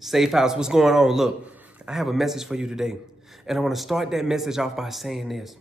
Safe House, what's going on? Look, I have a message for you today. And I want to start that message off by saying this.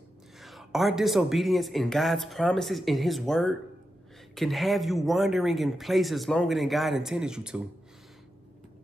Our disobedience in God's promises in his word can have you wandering in places longer than God intended you to.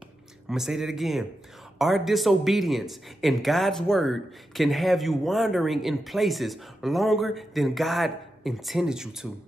I'm going to say that again. Our disobedience in God's word can have you wandering in places longer than God intended you to.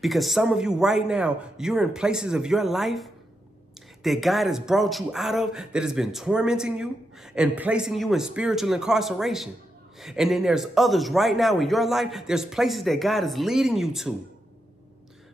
Because some of you right now, you're in places of your life that God has brought you out of that has been tormenting you and placing you in spiritual incarceration. And then there's others right now in your life, there's places that God is leading you to.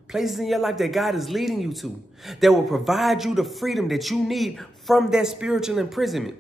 Places in your life that God is leading you to that will provide you the freedom that you need from that spiritual imprisonment.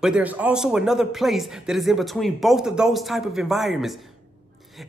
But there's also another place that is in between both of those type of environments.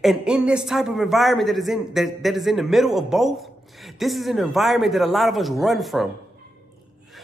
And in this type of environment that is in that, that is in the middle of both, this is an environment that a lot of us run from.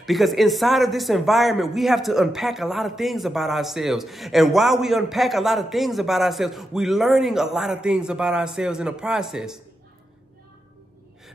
Because inside of this environment, we have to unpack a lot of things about ourselves. And while we unpack a lot of things about ourselves, we're learning a lot of things about ourselves in the process.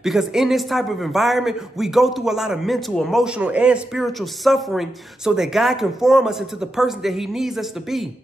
Because in this type of environment, we go through a lot of mental, emotional, and spiritual suffering so that God can form us into the person that he needs us to be.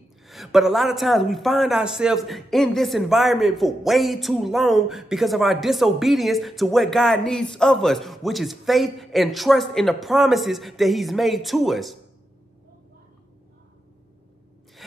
But a lot of times we find ourselves in this environment for way too long because of our disobedience to what God needs of us, which is faith and trust in the promises that he's made to us.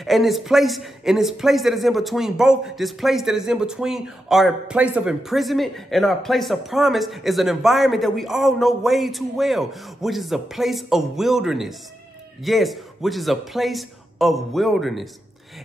And this place, in this place that is in between both, this place that is in between our place of imprisonment and our place of promise is an environment that we all know way too well, which is a place of wilderness. Yes, which is a place of wilderness.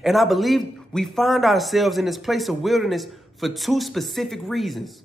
And I believe we find ourselves in this place of wilderness for two specific reasons.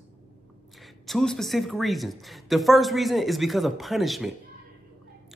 Two specific reasons. The first reason is because of punishment.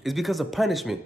It's because of punishment.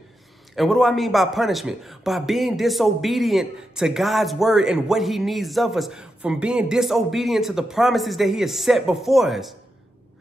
And what do I mean by punishment? By being disobedient to God's word and what he needs of us, from being disobedient to the promises that he has set before us.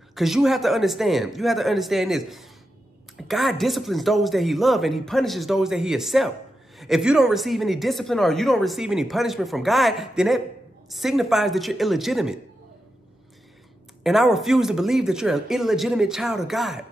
Because you have to understand, you have to understand this. God disciplines those that he loves and he punishes those that he accepts. If you don't receive any discipline or you don't receive any punishment from God, then that signifies that you're illegitimate. And I refuse to believe that you're an illegitimate child of God.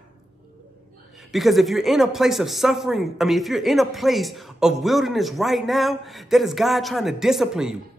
Because if you're in a place of suffering, I mean, if you're in a place of wilderness right now, that is God trying to discipline you.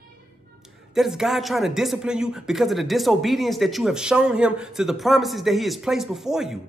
That is God trying to discipline you because of the disobedience that you have shown him to the promises that he has placed before you.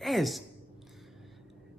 Yes.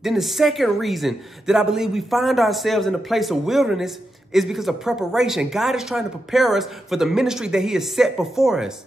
Then the second reason that I believe we find ourselves in a place of wilderness is because of preparation. God is trying to prepare us for the ministry that he has set before us.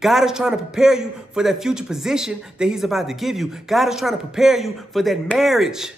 God is trying to prepare you for that future position that he's about to give you. God is trying to prepare you for that marriage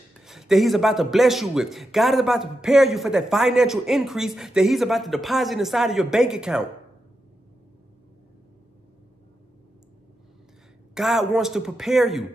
that he's about to bless you with. God is about to prepare you for that financial increase that he's about to deposit inside of your bank account. God wants to prepare you.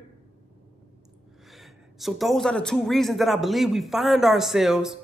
So those are the two reasons that I believe we find ourselves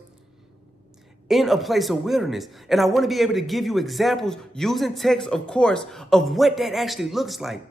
in a place of wilderness. And I want to be able to give you examples using text, of course, of what that actually looks like.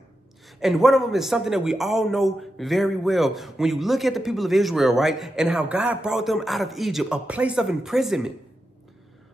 And one of them is something that we all know very well. When you look at the people of Israel, right, and how God brought them out of Egypt, a place of imprisonment,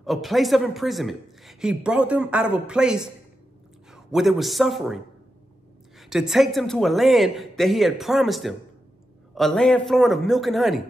a place of imprisonment. He brought them out of a place where they were suffering to take them to a land that he had promised them a land flowing of milk and honey.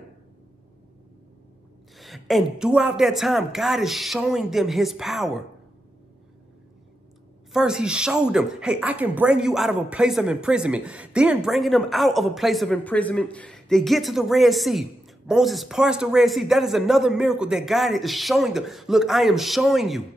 And throughout that time, God is showing them his power. First, he showed them, hey, I can bring you out of a place of imprisonment. Then bringing them out of a place of imprisonment, they get to the Red Sea. Moses parts the Red Sea. That is another miracle that God is showing them. Look, I am showing you.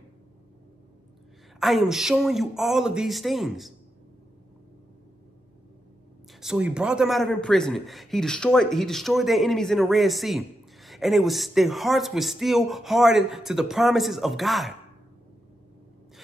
I am showing you all of these things. So he brought them out of imprisonment. He destroyed, he destroyed their enemies in the Red Sea. And it was their hearts were still hardened to the promises of God.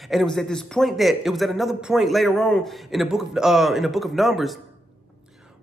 And it was at this point that it was at another point later on in the book of uh, in the book of Numbers,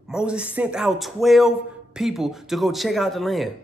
Moses sent out 12 people to go check out the land.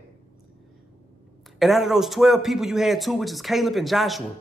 And out of those 12 people, you had two, which is Caleb and Joshua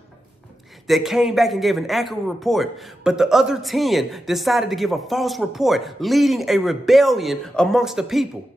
that came back and gave an accurate report. But the other 10 decided to give a false report, leading a rebellion amongst the people.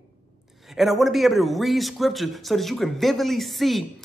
And I want to be able to read scripture so that you can vividly see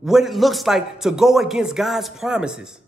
what it looks like to go against God's promises.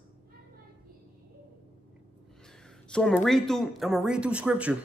So I'm gonna read through, I'm gonna read through scripture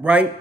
right?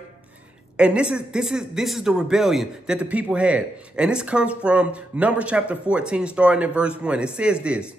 And this is this is this is the rebellion that the people had. And this comes from Numbers chapter 14, starting at verse 1. It says this.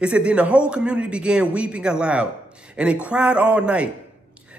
It said, Then the whole community began weeping aloud, and they cried all night.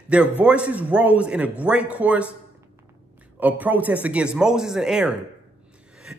Their voices rose in a great chorus of protest against Moses and Aaron.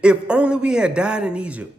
If only we had died in Egypt,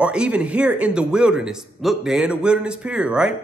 or even here in the wilderness. Look, they're in the wilderness period, right?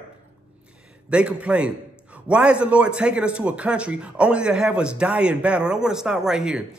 They complained. Why is the Lord taking us to a country only to have us die in battle? And I want to stop right here.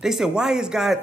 They said, why is God,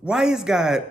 why is God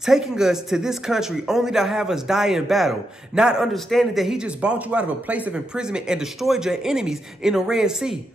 taking us to this country only to have us die in battle, not understanding that he just brought you out of a place of imprisonment and destroyed your enemies in the Red Sea.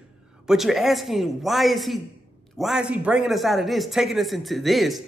But you're asking, why is he, why is he bringing us out of this, taking us into this,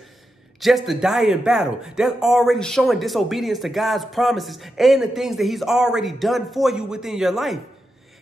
just to die in battle? That's already showing disobedience to God's promises and the things that he's already done for you within your life.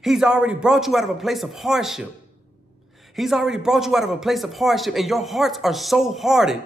He's already brought you out of a place of hardship. He's already brought you out of a place of hardship and your hearts are so hardened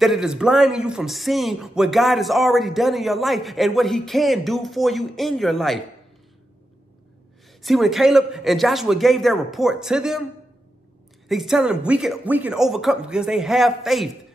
that it is blinding you from seeing what God has already done in your life and what he can do for you in your life. See, when Caleb and Joshua gave their report to them, he's telling them we can, we can overcome because they have faith.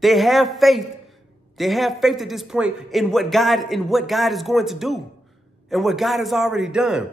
They have faith. They have faith at this point in what God in what God is going to do and what God has already done.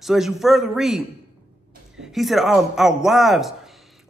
So as you further read, he said, our, our wives,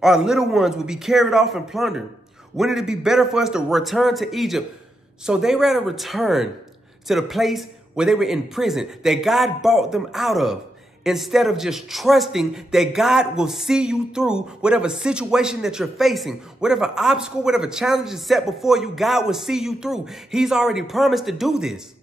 our little ones will be carried off and plundered. Wouldn't it be better for us to return to Egypt? So they rather return to the place where they were in prison that God bought them out of instead of just trusting that God will see you through whatever situation that you're facing, whatever obstacle, whatever challenge is set before you, God will see you through. He's already promised to do this.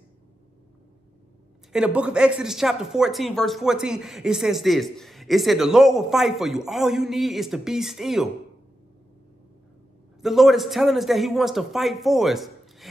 In the book of Exodus, chapter 14, verse 14, it says this. It said, the Lord will fight for you. All you need is to be still. The Lord is telling us that he wants to fight for us.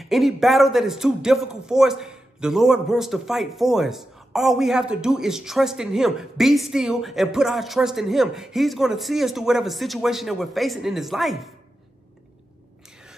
Any battle that is too difficult for us, the Lord wants to fight for us. All we have to do is trust in him. Be still and put our trust in him. He's going to see us through whatever situation that we're facing in this life.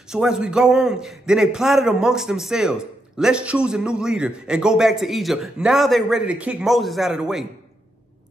So as we go on, then they plotted amongst themselves. Let's choose a new leader and go back to Egypt. Now they're ready to kick Moses out of the way.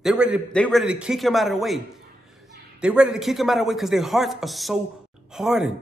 They're ready to, they're ready to kick him out of the way. They're ready to kick him out of the way because their hearts are so hardened.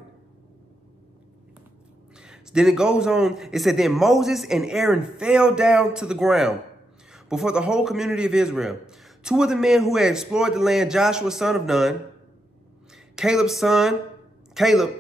Then it goes on. It said, Then Moses and Aaron fell down to the ground before the whole community of Israel. Two of the men who had explored the land, Joshua, son of Nun, Caleb's son, Caleb,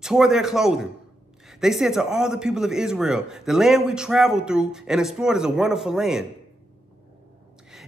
tore their clothing. They said to all the people of Israel, the land we traveled through and explored is a wonderful land.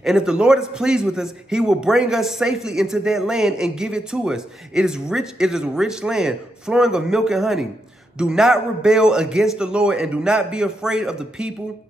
And if the Lord is pleased with us, he will bring us safely into that land and give it to us. It is rich, it is a rich land, flowing of milk and honey. Do not rebel against the Lord and do not be afraid of the people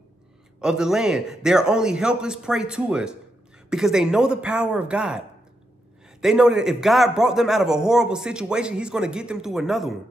of the land. They are only helpless prey to us because they know the power of God. They know that if God brought them out of a horrible situation, he's going to get them through another one.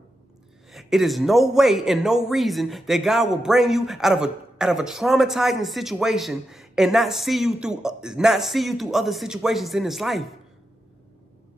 It is no way and no reason that God will bring you out of a out of a traumatizing situation and not see you through uh, not see you through other situations in this life.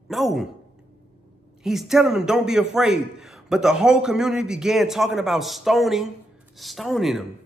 No. He's telling them don't be afraid. But the whole community began talking about stoning, stoning them.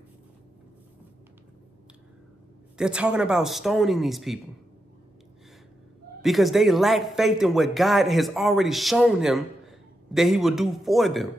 They're talking about stoning these people because they lack faith in what God has already shown them that he will do for them.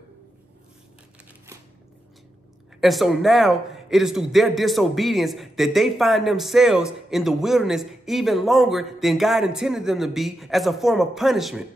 And so now it is through their disobedience that they find themselves in the wilderness even longer than God intended them to be as a form of punishment.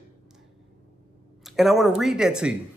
And I want to read that to you.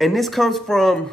And this comes from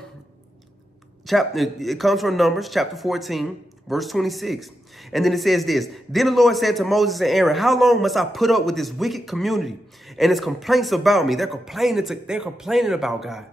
chapter it comes from Numbers chapter 14, verse 26. And then it says this, Then the Lord said to Moses and Aaron, How long must I put up with this wicked community and its complaints about me? They're complaining to, they're complaining about God.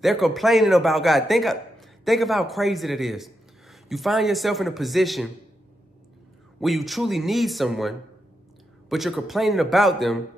They're complaining about God. Think think of how crazy that is. You find yourself in a position where you truly need someone, but you're complaining about them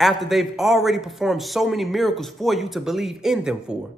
after they've already performed so many miracles for you to believe in them for.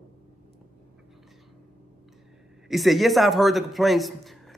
He said, Yes, I've heard the complaints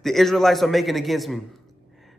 the Israelites are making against me.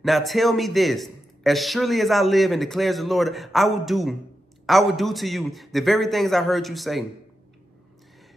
Now tell me this, as surely as I live and declares the Lord, I will do, I will do to you the very things I heard you say.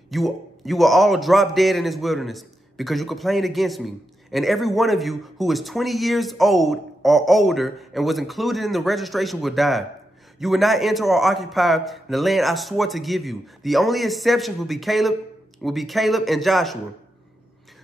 You, you will all drop dead in this wilderness because you complained against me. And every one of you who is 20 years old or older and was included in the registration will die. You will not enter or occupy the land I swore to give you. The only exceptions will be Caleb, will be Caleb and Joshua.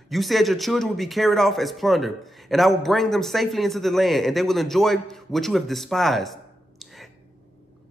You said your children will be carried off as plunder, and I will bring them safely into the land, and they will enjoy what you have despised.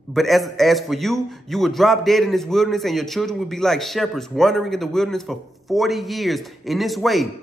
But as, as for you, you will drop dead in this wilderness, and your children will be like shepherds wandering in the wilderness for 40 years. In this way,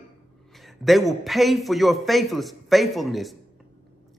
they will pay for your faithless, faithfulness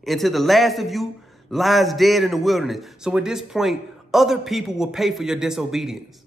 until the last of you lies dead in the wilderness. So at this point, other people will pay for your disobedience.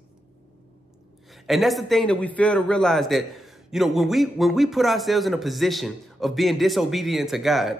And that's the thing that we fail to realize that, you know, when we when we put ourselves in a position of being disobedient to God,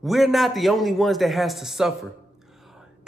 we're not the only ones that has to suffer.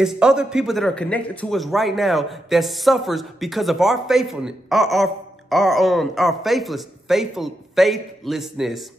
It's other people that are connected to us right now that suffers because of our faithfulness, our our our um our faithless faithful faithlessness,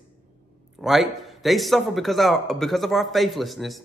right? They suffer because our because of our faithlessness,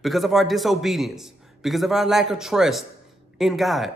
because of our disobedience, because of our lack of trust in God.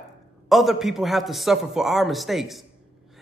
Other people have to suffer for our mistakes.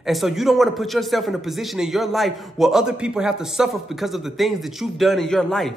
And so you don't want to put yourself in a position in your life where other people have to suffer because of the things that you've done in your life.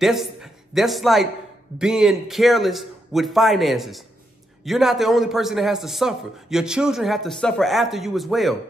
That's that's like being careless with finances. You're not the only person that has to suffer. Your children have to suffer after you as well.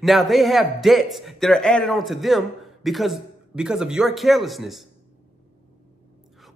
Now they have debts that are added onto them because, because of your carelessness.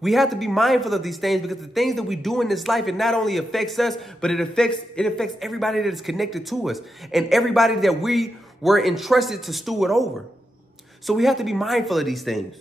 We have to be mindful of these things because the things that we do in this life, it not only affects us, but it affects it affects everybody that is connected to us and everybody that we were entrusted to steward over. So we have to be mindful of these things.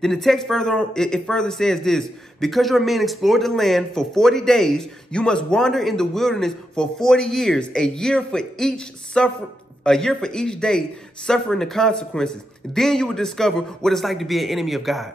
Then the text further it, further says this, because your men explored the land for 40 days, you must wander in the wilderness for 40 years, a year for each suffer, a year for each day, suffering the consequences. Then you will discover what it's like to be an enemy of God.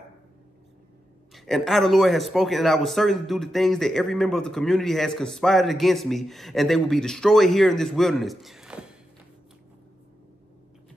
And I, the Lord, has spoken, and I will certainly do the things that every member of the community has conspired against me, and they will be destroyed here in this wilderness.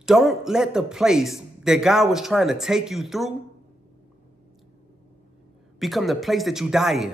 Don't let the place that God was trying to take you through become the place that you die in.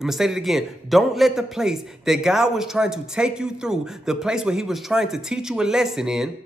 I'm going to say it again. Don't let the place that God was trying to take you through, the place where he was trying to teach you a lesson in,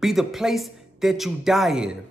be the place that you die in.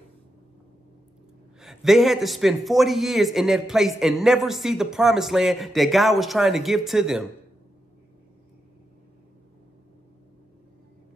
They had to spend 40 years in that place and never see the promised land that God was trying to give to them.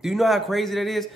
Do you know how crazy that is?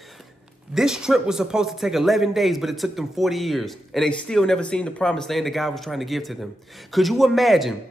This trip was supposed to take 11 days, but it took them 40 years. And they still never seen the promised land that God was trying to give to them. Could you imagine?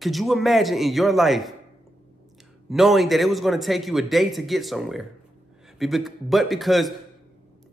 Could you imagine in your life knowing that it was going to take you a day to get somewhere? But because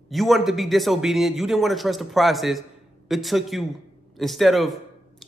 you wanted to be disobedient, you didn't want to trust the process, it took you, instead of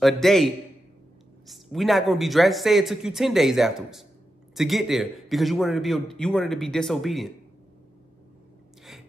a day, we're not going to be dressed. Say it took you 10 days afterwards to get there because you wanted to be you wanted to be disobedient.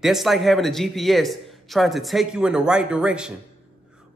That's like having a GPS trying to take you in the right direction.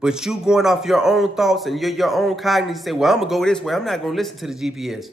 But you going off your own thoughts and your, your own cognitive say, well, I'm going to go this way. I'm not going to listen to the GPS.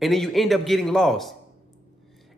And then you end up getting lost.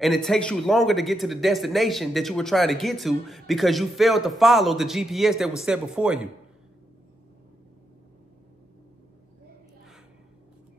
And it takes you longer to get to the destination that you were trying to get to because you failed to follow the GPS that was set before you.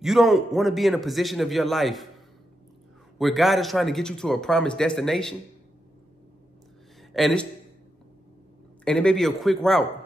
You don't want to be in a position of your life where God is trying to get you to a promised destination and it's and it may be a quick route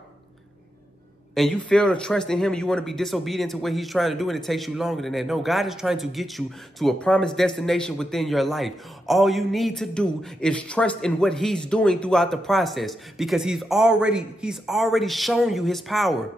and you fail to trust in him and you want to be disobedient to what he's trying to do and it takes you longer than that. No, God is trying to get you to a promised destination within your life. All you need to do is trust in what he's doing throughout the process because he's already he's already shown you his power.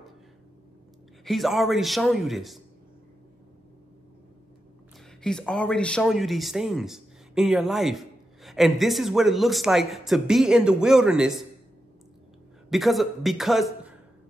He's already shown you this. He's already shown you these things in your life. And this is what it looks like to be in the wilderness because of, because,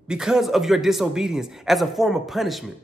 because of your disobedience as a form of punishment.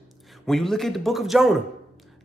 When you look at the book of Jonah,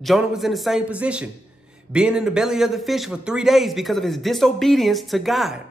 Jonah was in the same position, being in the belly of the fish for three days because of his disobedience to God.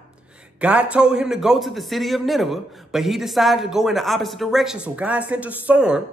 God told him to go to the city of Nineveh, but he decided to go in the opposite direction. So God sent a storm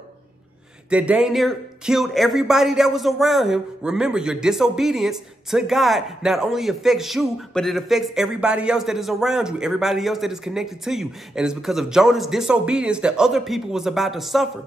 that dang near killed everybody that was around him. Remember, your disobedience to God not only affects you, but it affects everybody else that is around you, everybody else that is connected to you. And it's because of Jonah's disobedience that other people was about to suffer.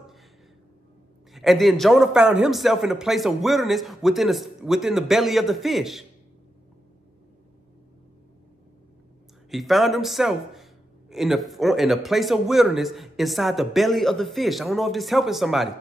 And then Jonah found himself in a place of wilderness within, a, within the belly of the fish. He found himself in a, in a place of wilderness inside the belly of the fish. I don't know if this is helping somebody.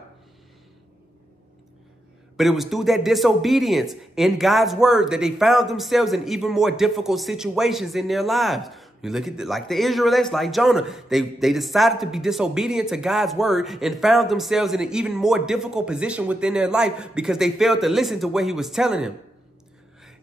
But it was through that disobedience in God's word that they found themselves in even more difficult situations in their lives. You look at the, like the Israelites, like Jonah, they, they decided to be disobedient to God's word and found themselves in an even more difficult position within their life because they failed to listen to what he was telling them.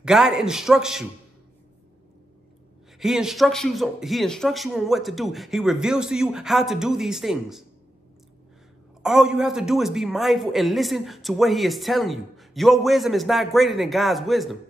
God instructs you. He instructs you, he instructs you on what to do. He reveals to you how to do these things. All you have to do is be mindful and listen to what he is telling you. Your wisdom is not greater than God's wisdom.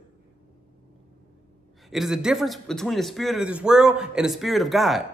It is a difference between the spirit of this world and the spirit of God.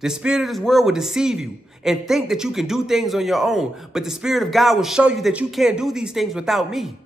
The spirit of this world will deceive you and think that you can do things on your own, but the spirit of God will show you that you can't do these things without me.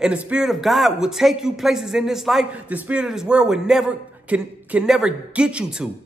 And the spirit of God will take you places in this life the spirit of this world will never can can never get you to.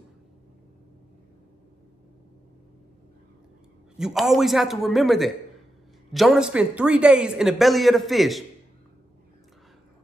You always have to remember that. Jonah spent three days in the belly of the fish,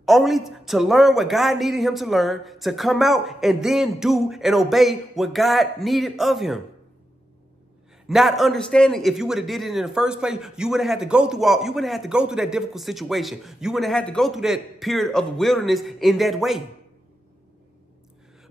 only to learn what God needed him to learn, to come out and then do and obey what God needed of him. Not understanding if you would have did it in the first place, you wouldn't have to go through all, you wouldn't have to go through that difficult situation. You wouldn't have had to go through that period of wilderness in that way.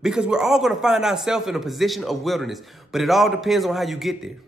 Because we're all going to find ourselves in a position of wilderness, but it all depends on how you get there.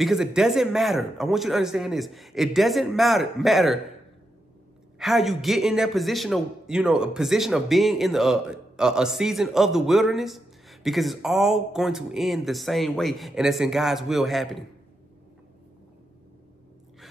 Because it doesn't matter. I want you to understand this. It doesn't matter matter how you get in that position of, you know, a position of being in the uh, a, a season of the wilderness because it's all going to end the same way and it's in God's will happening.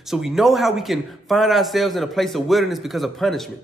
So we know how we can find ourselves in a place of wilderness because of punishment.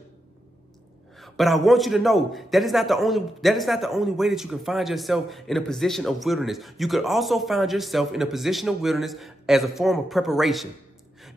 But I want you to know that is not the only that is not the only way that you can find yourself in a position of wilderness. You could also find yourself in a position of wilderness as a form of preparation.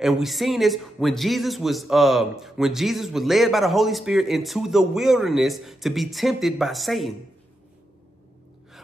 And we've seen this when Jesus was um, when Jesus was led by the Holy Spirit into the wilderness to be tempted by Satan.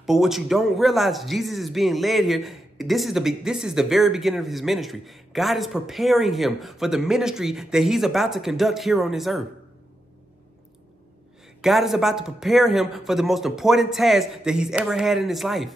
But what you don't realize, Jesus is being led here. This is the this is the very beginning of his ministry. God is preparing him for the ministry that he's about to conduct here on this earth. God is about to prepare him for the most important task that he's ever had in his life.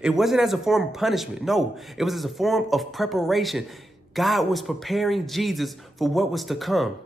It wasn't as a form of punishment. No, it was as a form of preparation. God was preparing Jesus for what was to come.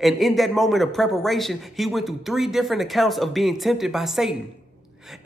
And in that moment of preparation, he went through three different accounts of being tempted by Satan.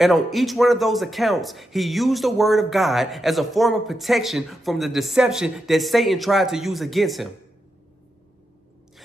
And on each one of those accounts, he used the word of God as a form of protection from the deception that Satan tried to use against him.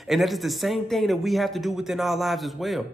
And that is the same thing that we have to do within our lives as well.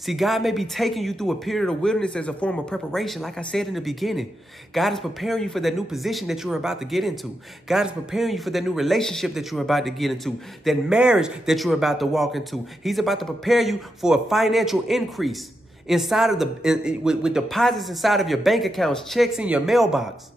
See, God may be taking you through a period of wilderness as a form of preparation, like I said in the beginning. God is preparing you for that new position that you're about to get into. God is preparing you for that new relationship that you're about to get into, that marriage that you're about to walk into. He's about to prepare you for a financial increase inside of the in, in, with, with deposits inside of your bank accounts, checks in your mailbox.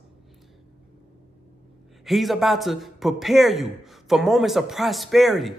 He's about to prepare you for moments of prosperity.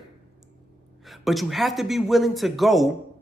But you have to be willing to go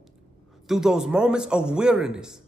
through those moments of wilderness.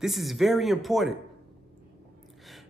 This is very important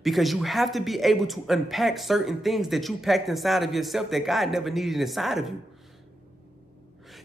because you have to be able to unpack certain things that you packed inside of yourself that God never needed inside of you.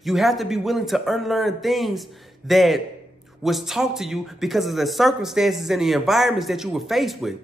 You have to be willing to unlearn things that was taught to you because of the circumstances and the environments that you were faced with.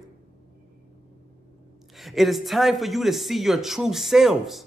It is time for you to see your true selves.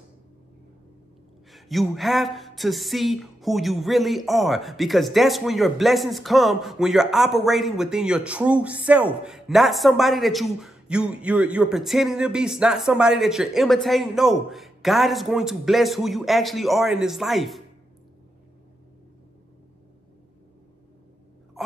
You have to see who you really are because that's when your blessings come when you're operating within your true self, not somebody that you you you're you're pretending to be, not somebody that you're imitating. No, God is going to bless who you actually are in this life.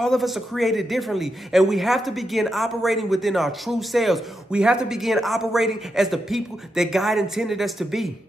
All of us are created differently, and we have to begin operating within our true selves. We have to begin operating as the people that God intended us to be.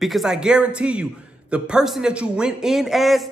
Because I guarantee you, the person that you went in as,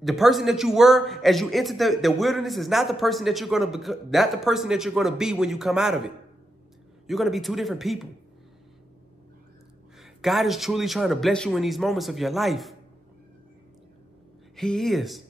the person that you were as you entered the, the wilderness is not the person that you're going to not the person that you're going to be when you come out of it. You're going to be two different people. God is truly trying to bless you in these moments of your life. He is.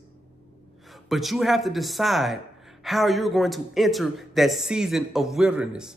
But you have to decide how you're going to enter that season of wilderness.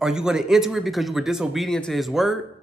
Are you going to enter it because you were disobedient to his word?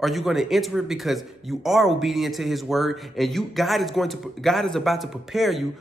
are you going to enter it because you are obedient to his word and you God is going to God is about to prepare you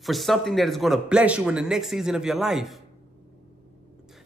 for something that is going to bless you in the next season of your life.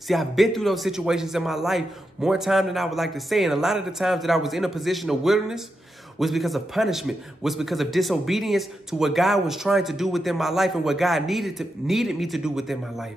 See, I've been through those situations in my life more time than I would like to say. And a lot of the times that I was in a position of wilderness was because of punishment, was because of disobedience to what God was trying to do within my life and what God needed to needed me to do within my life.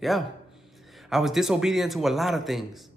Yeah. I was disobedient to a lot of things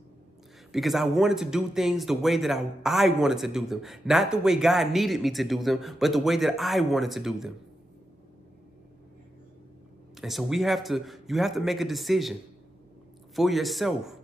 because I wanted to do things the way that I, I wanted to do them. Not the way God needed me to do them, but the way that I wanted to do them. And so we have to, you have to make a decision for yourself.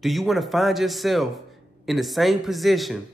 Do you want to find yourself in the same position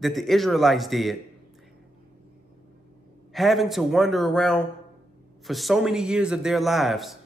that the Israelites did? Having to wander around for so many years of their lives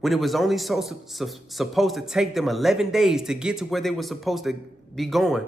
when it was only so, so, supposed to take them 11 days to get to where they were supposed to be going.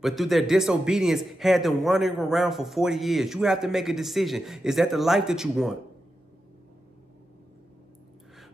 But through their disobedience, had them wandering around for 40 years. You have to make a decision. Is that the life that you want?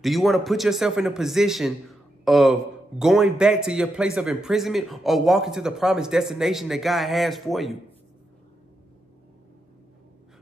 Do you want to put yourself in a position of going back to your place of imprisonment or walking to the promised destination that God has for you?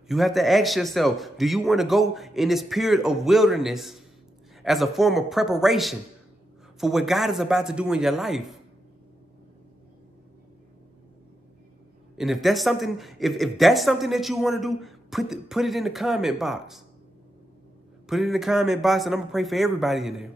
You have to ask yourself, do you want to go in this period of wilderness as a form of preparation for what God is about to do in your life. And if that's something, if, if that's something that you want to do, put the, put it in the comment box. Put it in the comment box, and I'm gonna pray for everybody in there.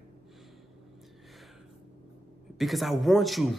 Because I want you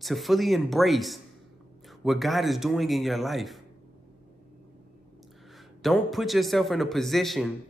to fully embrace what God is doing in your life. Don't put yourself in a position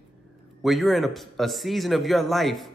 where you're in a, a season of your life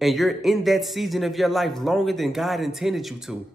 and you're in that season of your life longer than God intended you to.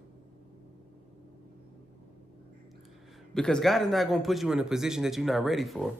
Because God is not going to put you in a position that you're not ready for.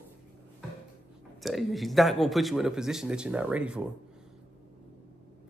Tell you, He's not going to put you in a position that you're not ready for.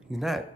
He's not.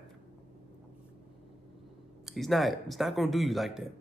He's not. He's not going to do you like that.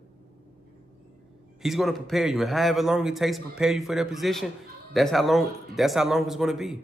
He's going to prepare you. And however long it takes to prepare you for that position, that's how long that's how long it's going to be.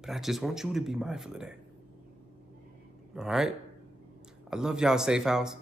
But I just want you to be mindful of that. All right? I love y'all, Safe House.